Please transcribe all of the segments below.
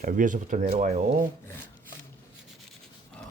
자 위에서부터 내려와요.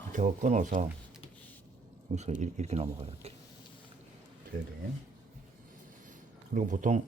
이렇게 하고 끊어서 여기서 이- 이렇게 넘어가요. 이렇게. 되게. 그리고 보통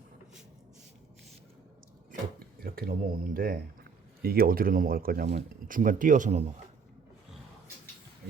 이렇게- 넘어오는데 이게 어디로 넘어갈 거냐면 중간 띄어서 넘어가.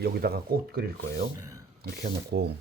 여기다가 꽃 끓일 거예요. 이렇게 해놓고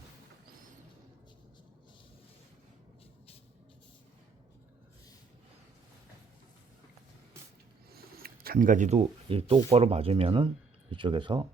한 가지도 이 똑바로 맞으면은 이쪽에서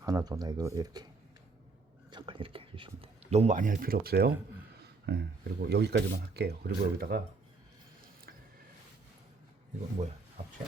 하나 더 내고 이렇게 잠깐 이렇게 해주시면 돼요. 너무 많이 할 필요 없어요. 예, 그리고 여기까지만 할게요. 그리고 여기다가 이거 뭐야? 앞체?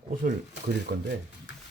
꽃을 그릴 건데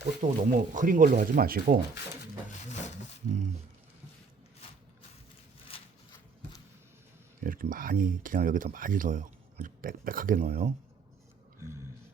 꽃도 너무 흐린 걸로 하지 마시고 음. 이렇게 많이 그냥 여기다 많이 넣어요. 아주 빽빽하게 넣어요.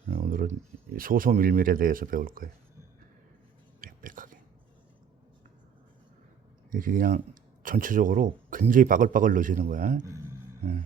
네, 오늘은 이 소소 밀밀에 대해서 배울 거예요. 빽빽하게. 이렇게 그냥 전체적으로 굉장히 바글바글 넣으시는 거야. 예.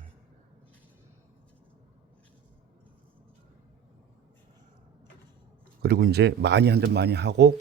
그리고 이제 많이 한점 많이 하고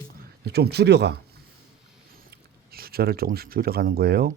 좀 줄여가. 숫자를 조금씩 줄여가는 거예요.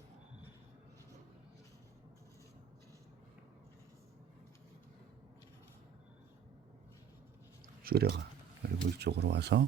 줄여가. 그리고 이쪽으로 와서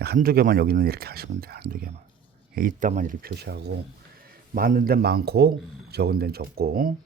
한두 개만 여기는 이렇게 하시면 돼. 한두 개만. 이따만 이렇게 표시하고 많은 데는 많고 적은 데는 적고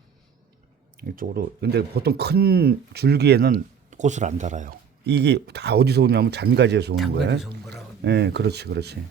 이쪽으로 근데 보통 큰 줄기에는 꽃을 안 달아요. 이게 다 어디서 오냐면 잔가지에서 오는 거예요. 장관에서 온 거라고. 예, 그렇지, 그렇지.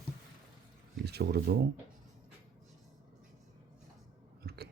이쪽으로도 이렇게.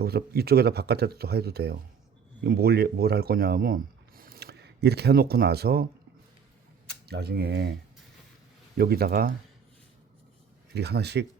하고서 이쪽에다 바깥에다 또 해도 돼요. 뭘, 뭘 할 거냐 하면 이렇게 해놓고 나서 나중에 여기다가 이렇게 하나씩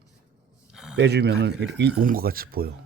빼주면은 온것 같이 보여.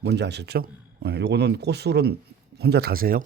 뭔지 아셨죠? 네, 요거는 꽃술은 혼자 다세요.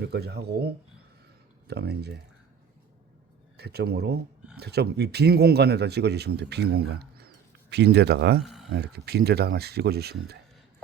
여기까지 하고 그다음에 이제 태점으로 태점 이 빈 공간에다 찍어주시면 돼. 빈 공간. 빈 데다가 네, 이렇게 빈 데다 하나씩 찍어주시면 돼.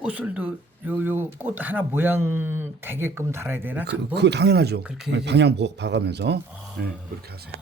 꽃을도 요 요 꽃 하나 모양 되게끔 달아야 되나? 그, 그, 그 당연하죠. 그렇게 네. 방향 보- 봐가면서 네, 그렇게 하세요.